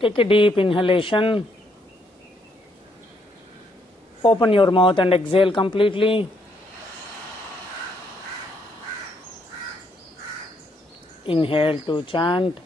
Take a deep inhalation. Open your mouth and exhale completely. Inhale to chant.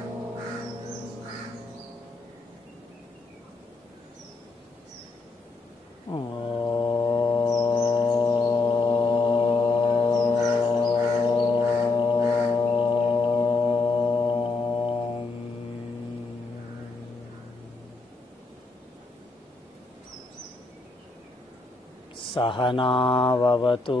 सहनावतु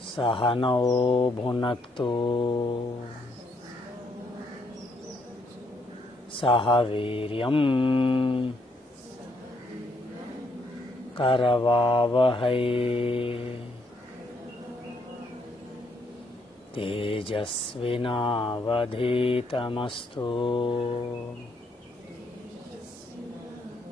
सहनौ भुनक्तु। सह वीर्यम् करवावहै। तेजस्विनावधीतमस्तु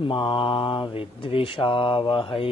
मा विद्विषावहै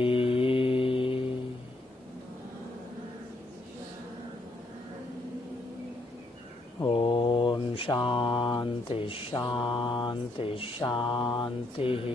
ॐ शान्ति शान्ति शान्तिः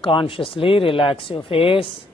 Consciously relax your face.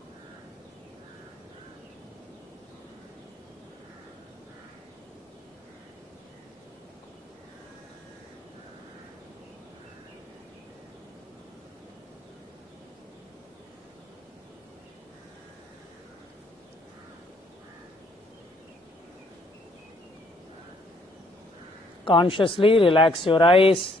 Consciously relax your eyes.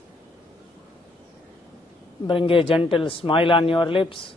Bring a gentle smile on your lips.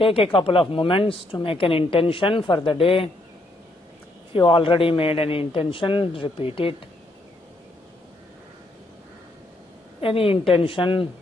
Take a couple of moments to make an intention for the day. If you already made an intention, repeat it. Any intention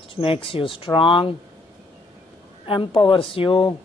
which makes you strong, empowers you,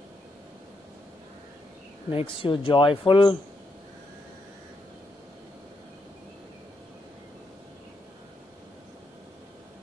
makes you joyful.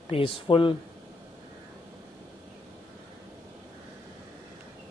Peaceful,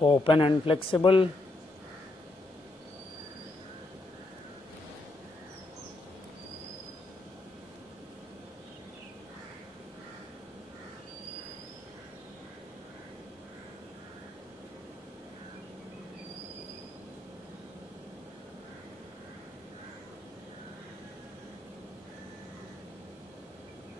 open and flexible.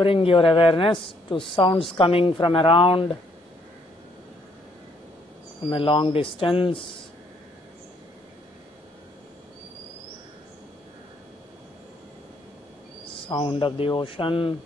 Bring your awareness to sounds coming from around, from a long distance. Sound of the ocean.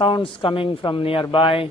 Sounds coming from nearby,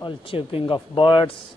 all chirping of birds.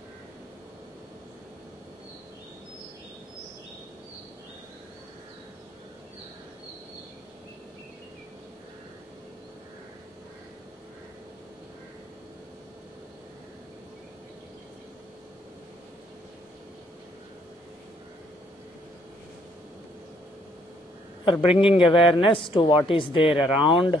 For bringing awareness to what is there around.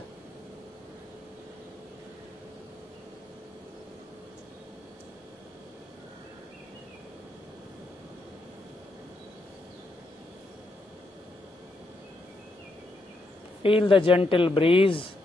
Feel the gentle breeze.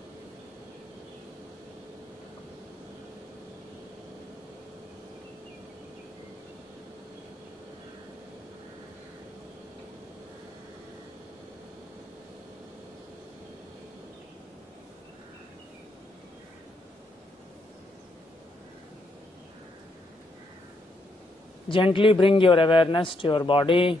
Gently bring your awareness to your body.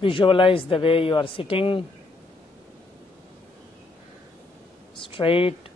Visualize the way you are sitting straight,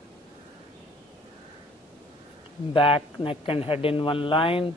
back, neck, and head in one line.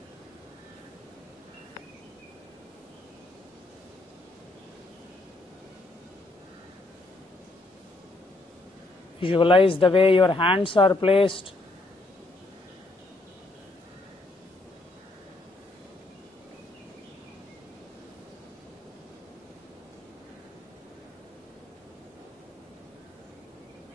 Visualize the way your hands are placed.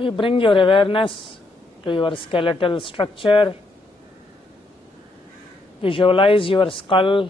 You bring your awareness to your skeletal structure. Visualize your skull.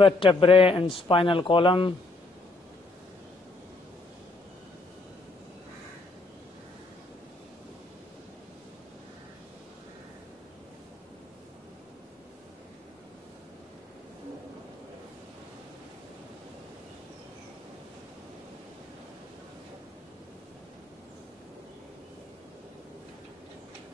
Vertebrae and spinal column.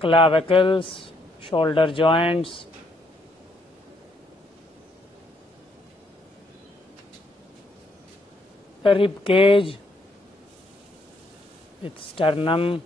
clavicles, shoulder joints, the rib cage. With sternum,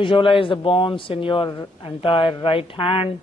Visualize the bones in your entire right hand.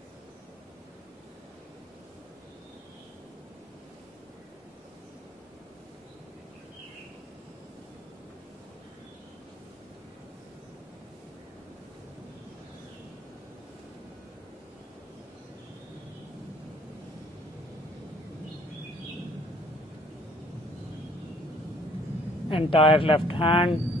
entire left hand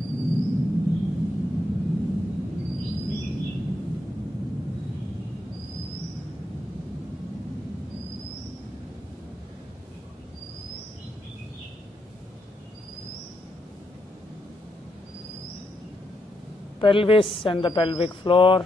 Pelvis and the pelvic floor.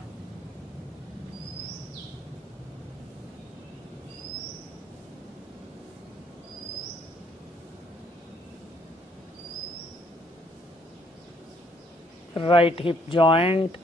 right hip joint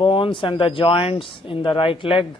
bones and the joints in the right leg.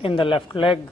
In the left leg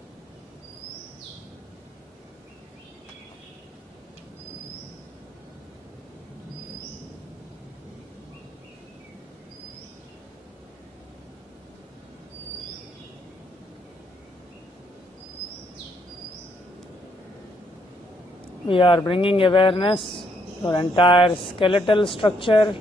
we are bringing awareness to entire skeletal structure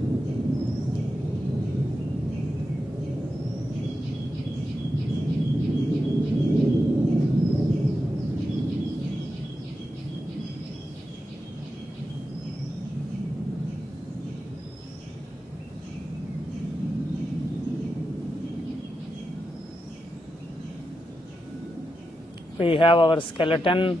we have our skeleton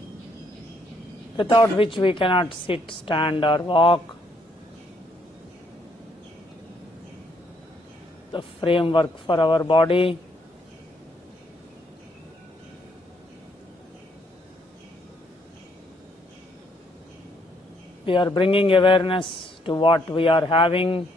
without which we cannot sit, stand, or walk. The framework for our body. We are bringing awareness to what we are having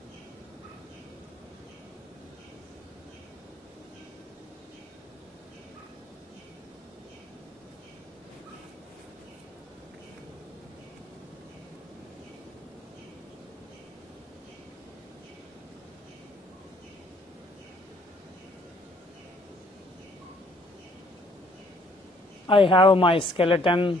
I have my skeleton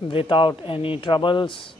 without any troubles.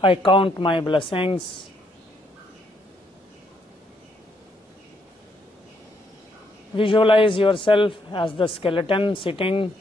I count my blessings. Visualize yourself as the skeleton sitting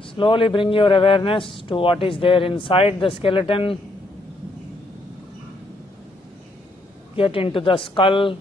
Slowly bring your awareness to what is there inside the skeleton. Get into the skull.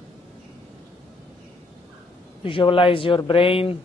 Visualize your brain.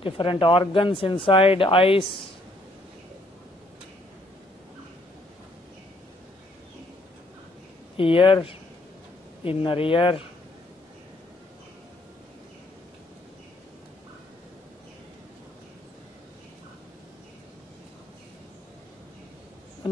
Different organs inside, eyes, ear, inner ear.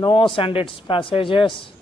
Nose and its passages.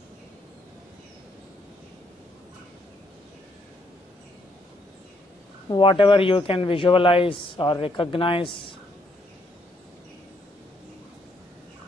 Whatever you can visualize or recognize,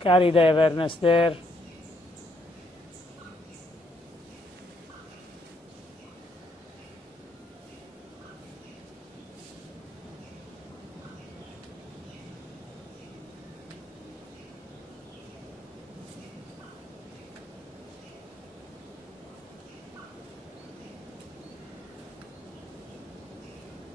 carry the awareness there.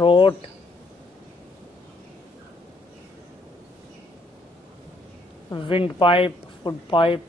Throat, windpipe, food pipe.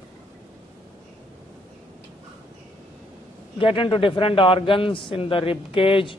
Get into different organs in the rib cage,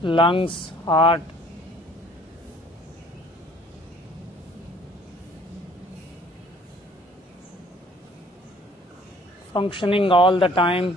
lungs, heart. Functioning all the time.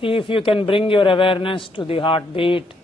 See if you can bring your awareness to the heartbeat.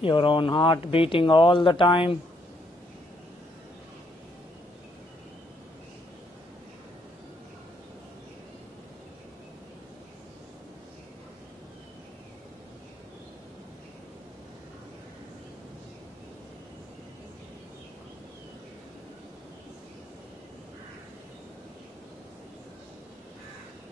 Your own heart beating all the time.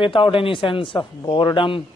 Without any sense of boredom.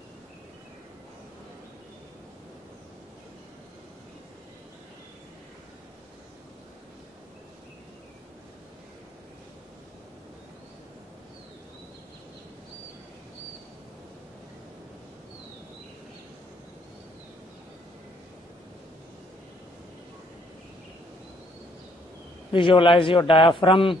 Visualize your diaphragm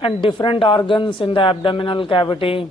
and different organs in the abdominal cavity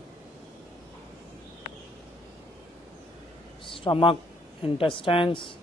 stomach, intestines,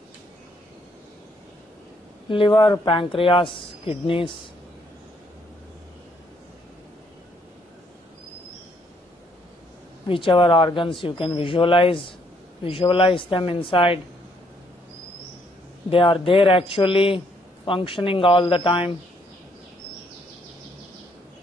liver, pancreas, kidneys. Whichever organs you can visualize, visualize them inside. They are there actually functioning all the time.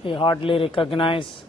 We hardly recognize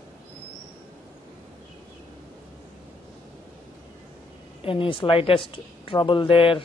any slightest trouble there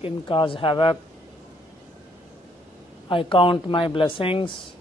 can cause havoc. I count my blessings.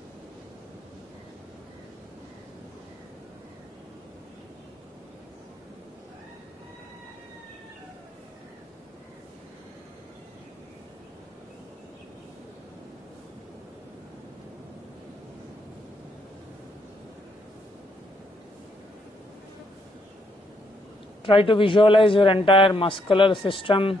Try to visualize your entire muscular system,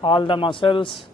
all the muscles.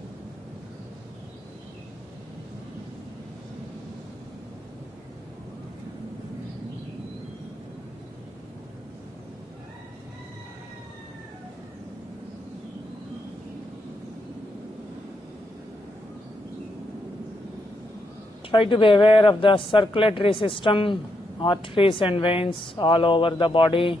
Try to be aware of the circulatory system, arteries and veins all over the body.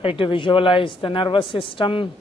Try to visualize the nervous system,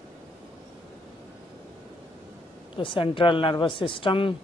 the central nervous system.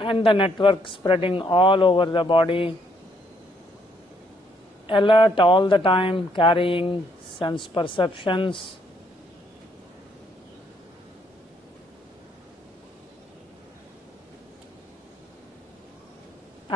And the network spreading all over the body. Alert all the time, carrying sense perceptions.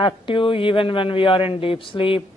Active even when we are in deep sleep.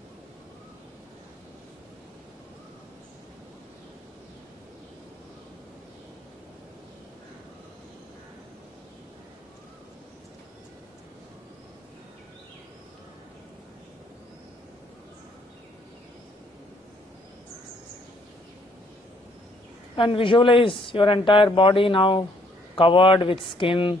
And visualize your entire body now covered with skin,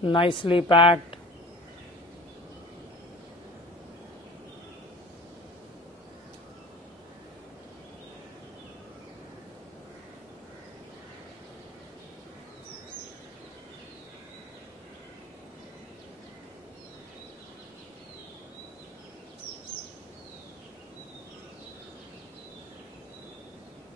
nicely packed.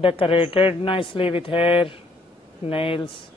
Decorated nicely with hair, nails.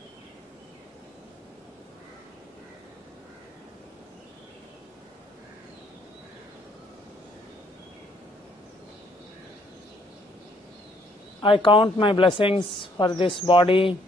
I count my blessings for this body,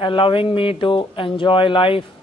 allowing me to enjoy life.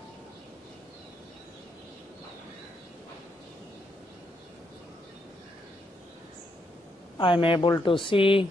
I am able to see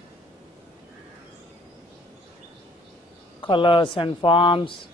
colors and forms,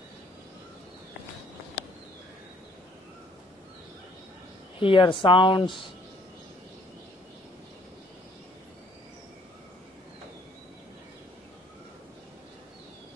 hear sounds,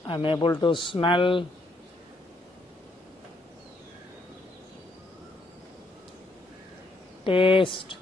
I am able to smell, taste,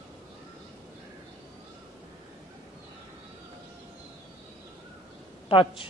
touch.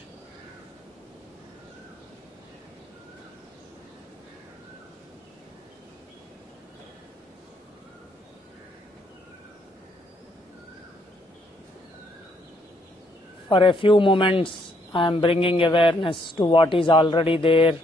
For a few moments, I am bringing awareness to what is already there.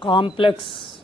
Complex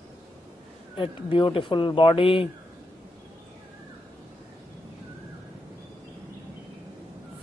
yet beautiful body.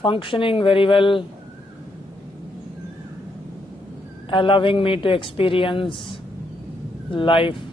Functioning very well, allowing me to experience life.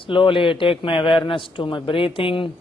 Slowly take my awareness to my breathing.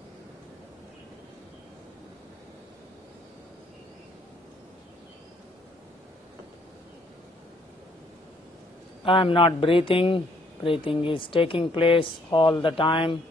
I am not breathing, breathing is taking place all the time.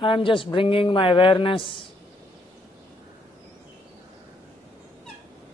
I am just bringing my awareness,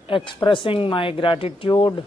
expressing my gratitude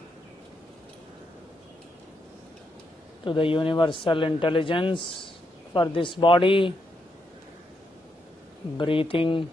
to the universal intelligence for this body, breathing.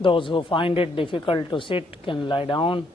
Those who find it difficult to sit can lie down.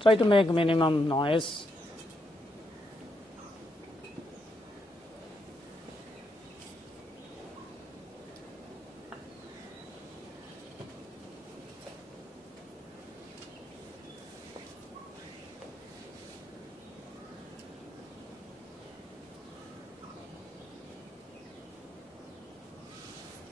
Try to make minimum noise.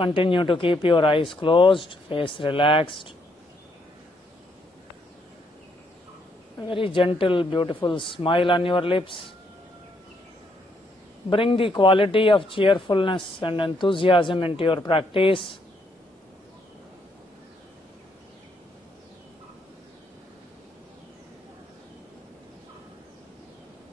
Continue to keep your eyes closed, face relaxed. A very gentle, beautiful smile on your lips. Bring the quality of cheerfulness and enthusiasm into your practice.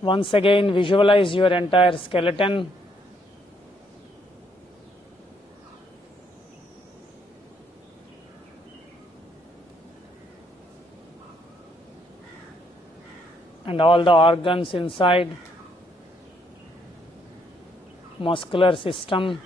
Once again, visualize your entire skeleton and all the organs inside, muscular system.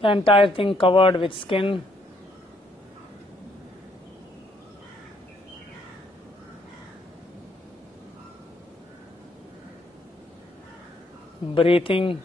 The entire thing covered with skin. Breathing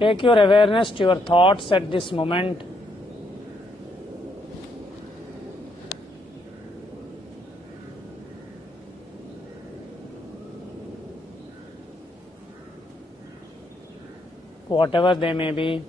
Take your awareness to your thoughts at this moment. Whatever they may be.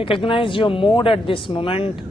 Recognize your mood at this moment.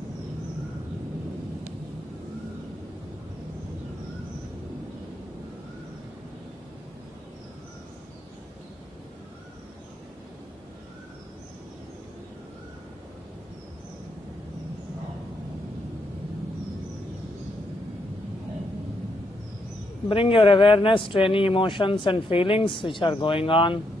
Bring your awareness to any emotions and feelings which are going on.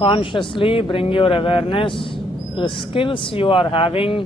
Consciously bring your awareness to the skills you are having.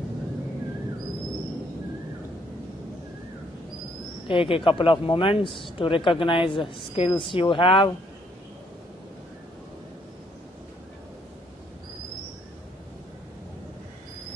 Take a couple of moments to recognize the skills you have.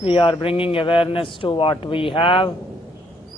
We are bringing awareness to what we have,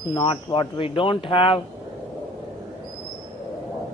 not what we don't have.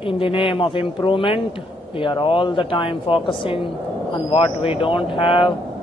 In the name of improvement, we are all the time focusing on what we don't have.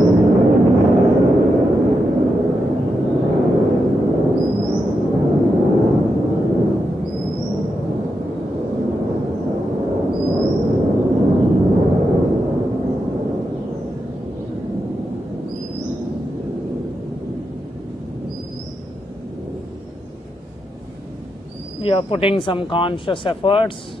Are putting some conscious efforts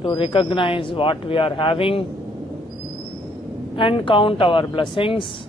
to recognize what we are having and count our blessings.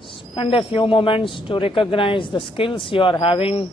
Spend a few moments to recognize the skills you are having.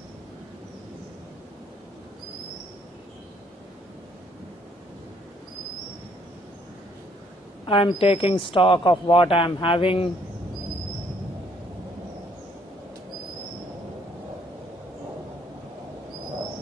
I am taking stock of what I am having.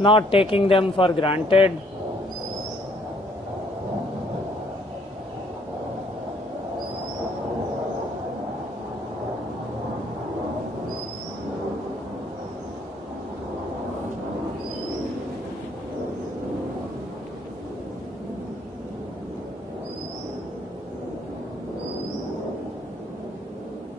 Not taking them for granted.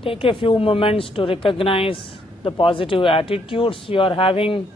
Take a few moments to recognize the positive attitudes you are having.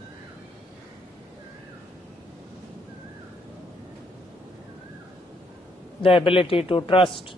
The ability to trust,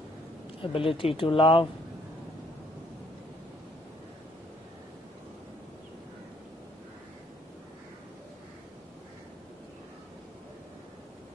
ability to love.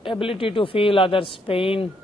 Ability to feel others' pain,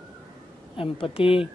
empathy.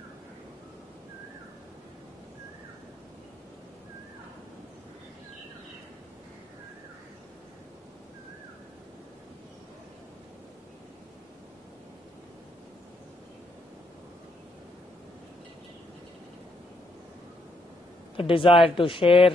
Desire to share,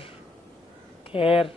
care.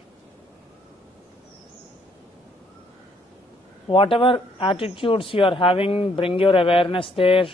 Whatever attitudes you are having, bring your awareness there.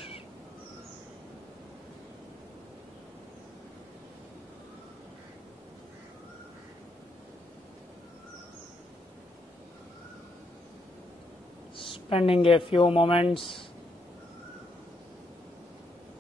Spending a few moments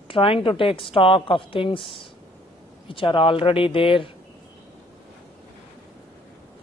trying to take stock of things which are already there,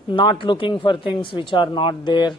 not looking for things which are not there.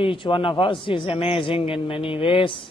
Each one of us is amazing in many ways.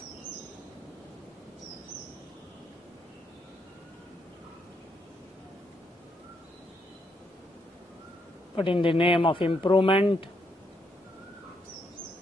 But in the name of improvement,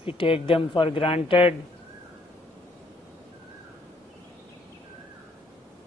we take them for granted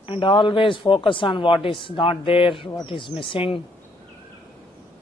and always focus on what is not there, what is missing.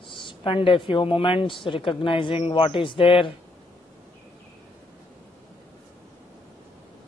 Spend a few moments recognizing what is there.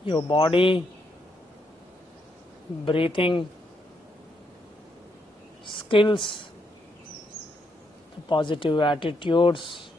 Your body, breathing, skills, positive attitudes.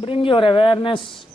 Bring your awareness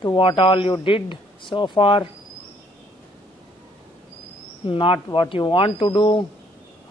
to what all you did so far, not what you want to do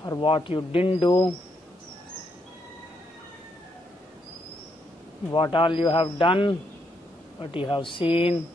or what you didn't do. What all you have done, what you have seen,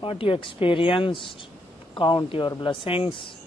what you experienced, count your blessings.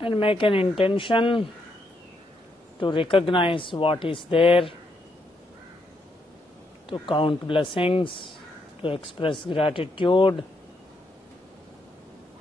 And make an intention to recognize what is there, to count blessings, to express gratitude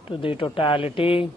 to the totality.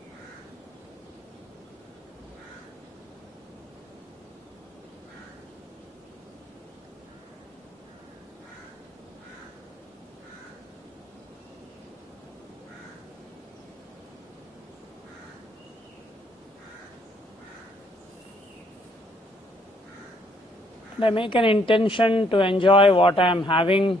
I make an intention to enjoy what I am having,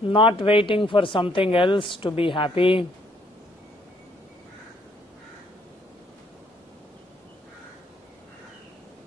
not waiting for something else to be happy.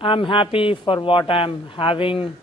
I am happy for what I am having.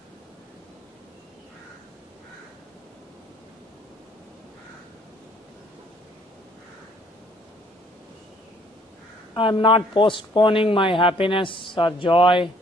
I am not postponing my happiness or joy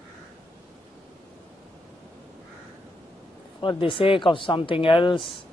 for the sake of something else.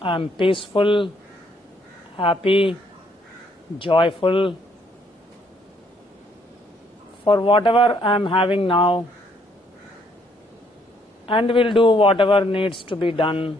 I am peaceful, happy, joyful for whatever I am having now and will do whatever needs to be done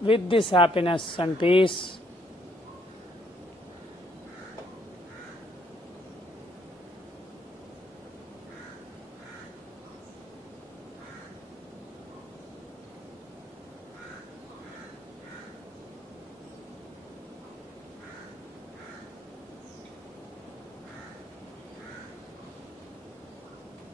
with this happiness and peace.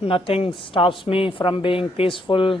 Nothing stops me from being peaceful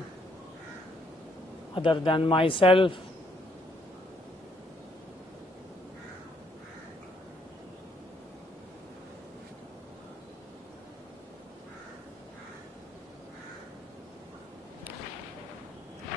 other than myself.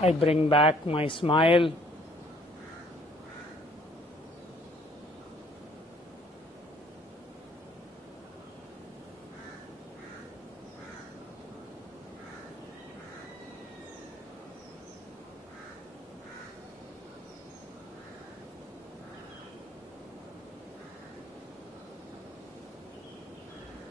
I bring back my smile.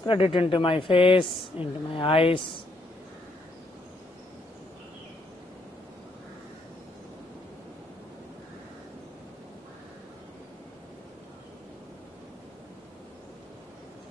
Spread it into my face, into my eyes.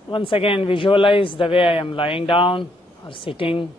Once again, visualize the way I am lying down or sitting.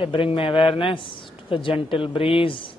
I bring my awareness to the gentle breeze.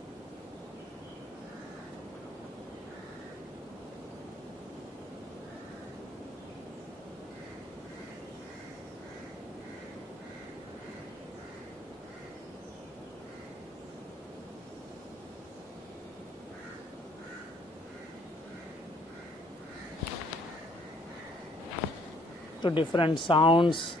To different sounds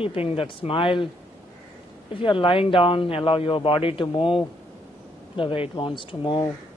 keeping that smile. If you are lying down, allow your body to move the way it wants to move.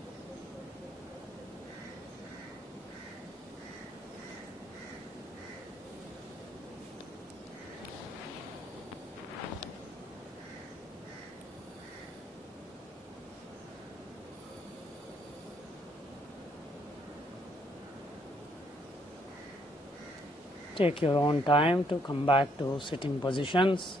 Take your own time to come back to sitting positions.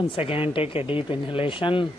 Once again, take a deep inhalation.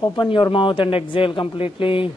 Open your mouth and exhale completely.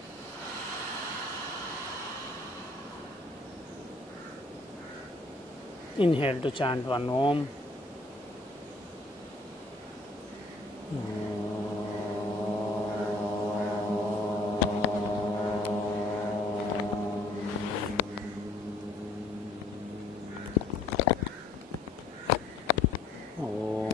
Inhale to chant one Om.